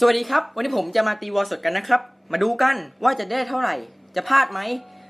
สวัสดีครับ วันนี้ผมจะมาตีวอลสดกันนะครับ มาดูกันว่าจะได้เท่าไหร่ จะพลาดไหม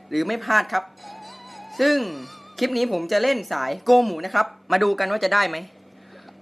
หรือไม่พลาดครับ ซึ่งคลิปนี้ผมจะเล่นสายโกหมูนะครับ มาดูกันว่าจะได้ไหม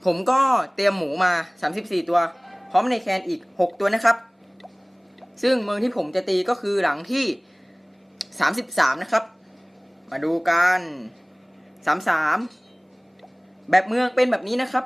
ผมก็เตรียมหมูมา 34 ตัว พร้อมในแคนอีก 6 ตัวนะครับ ซึ่งเมืองที่ผมจะตีก็คือหลังที่ 33 นะครับ มาดูกัน 33 แบบเมืองเป็นแบบนี้นะครับ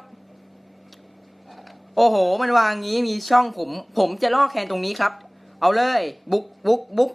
โอ้โห มันวางงี้มีช่องผม ผมจะล่อแคนตรงนี้ครับ เอาเลย บุกบุกบุก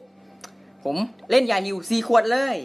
ผมเล่นยาฮิวซีขวดเลย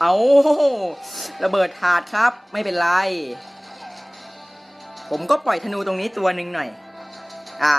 เอาระเบิดถาดครับ ไม่เป็นไร ผมก็ปล่อยธนูตรงนี้ตัวหนึ่งหน่อย อ่า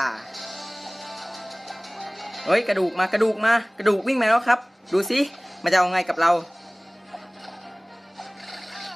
เฮ้ยกระดูกมากระดูกมากระดูกวิ่งมาแล้วครับ ดูสิมันจะเอาไงกับเรา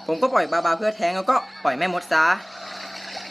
ผมก็ปล่อยบาบาเพื่อแทงแล้วก็ปล่อยแม่มดซะ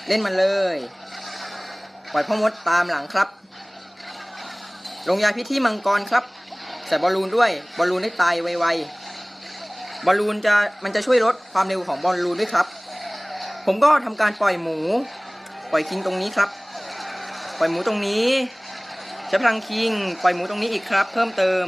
เล่นมันเลย ปล่อยพ่อมดตามหลังครับ ลงยาพิษที่มังกรครับ ใส่บอลลูนด้วย บอลลูนได้ตายไวๆ บอลลูนจะมันจะช่วยลดความเร็วของบอลลูนด้วยครับ ผมก็ทำการปล่อยหมู ปล่อยคิงตรงนี้ครับ ปล่อยหมูตรงนี้ใช้พลังคิง ปล่อยหมูตรงนี้อีกครับ เพิ่มเติม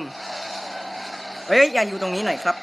เฮ้ยอย่าอยู่ตรงนี้หน่อยครับ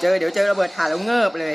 เจอเดี๋ยวเจอระเบิดถ่านแล้วเงิบเลย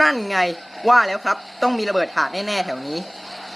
นั่นไงว่าแล้วครับ ต้องมีระเบิดถาดแน่ๆแถวนี้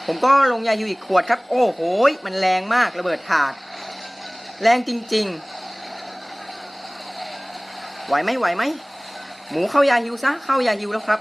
ผมก็ลงยายูอีกขวดครับ โอ้โหมันแรงมากระเบิดถาด แรงจริง ๆ ไหวไหมไหวไหมหมูเข้ายาฮิวซะเข้ายาฮิวแล้วครับ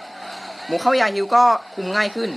หมูเข้ายาฮิวก็คุมง่ายขึ้น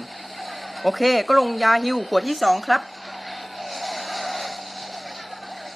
โอเค ก็ลงยาฮิวขวดที่สองครับ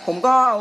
ผมก็เอา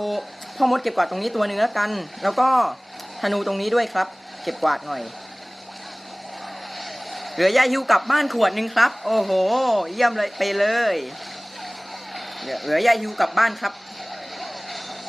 พ่อมดเก็บกวาดตรงนี้ตัวหนึ่งแล้วกัน แล้วก็ธนูตรงนี้ด้วยครับ เก็บกวาดหน่อย เหลือยาฮิวกลับบ้านขวดหนึ่งครับ โอ้โห เยี่ยมเลยไปเลยเหลือเหลือยาฮิวกลับบ้านครับ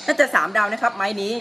น่าจะสามดาวนะครับ ไม้นี้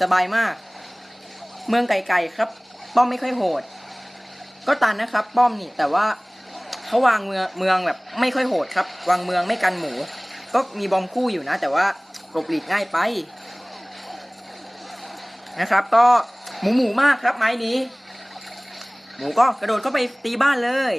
สบายมาก เมืองไก่ๆครับ ป้อมไม่ค่อยโหด ก็ตันนะครับ ป้อมนี่ แต่ว่าเขาวางเมืองเมืองแบบ ไม่ค่อยโหดครับ วางเมืองไม่กันหมู ก็มีบอมคู่อยู่นะ แต่ว่าหลบหลีกง่ายไปนะครับ ก็หมูหมูมากครับไม้นี้ มูก็กระโดดเข้าไปตีบ้านเลย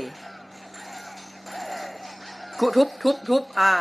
คุทุบทุบทุบอ่า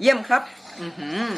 เยี่ยมครับ อือหือ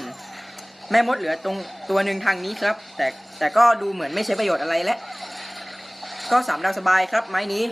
แม่มดเหลือตรงตัวหนึ่งทางนี้ครับ แต่แต่ก็ดูเหมือนไม่ใช้ประโยชน์อะไรแล้วก็สามดาวสบายครับ ไม้นี้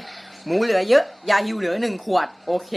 หมูเหลือเยอะ ยาฮิวเหลือหนึ่งขวด โอเค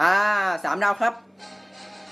อ่าสามดาวครับ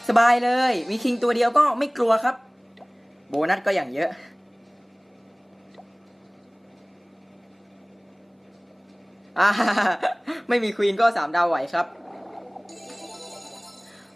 สบายเลย มีคิงตัวเดียวก็ไม่กลัวครับ โบนัสก็อย่างเยอะ อ่าไม่มีควีนก็สามดาวไหวครับ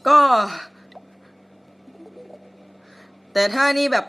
ก็ แต่ถ้านี่แบบ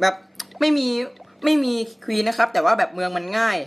แบบไม่มีไม่มีควีนนะครับ แต่ว่าแบบเมืองมันง่าย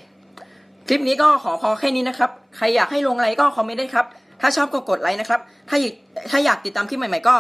คลิปนี้ก็ขอพอแค่นี้นะครับ ใครอยากให้ลงอะไรก็คอมเมนต์ได้ครับ ถ้าชอบก็กดไลค์นะครับ ถ้าอยากถ้าอยากติดตามคลิปใหม่ๆก็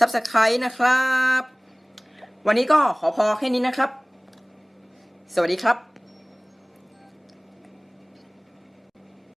Subscribe นะครับ วันนี้ก็ขอพอแค่นี้นะครับ สวัสดีครับ